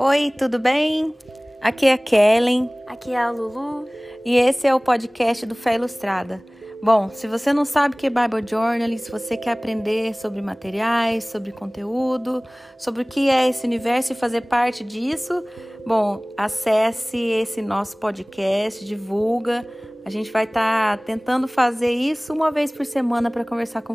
Oi, tudo bem? Aqui é a Kellen. Aqui é a Lulu. E esse é o podcast do Fé Ilustrada. Bom, se você não sabe o que é Bible Journaling, se você quer aprender sobre materiais, sobre conteúdo, sobre o que é esse universo e fazer parte disso, bom, acesse esse nosso podcast, divulga. A gente vai estar tá tentando fazer isso uma vez por semana para conversar com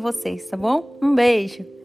vocês, tá bom? Um beijo!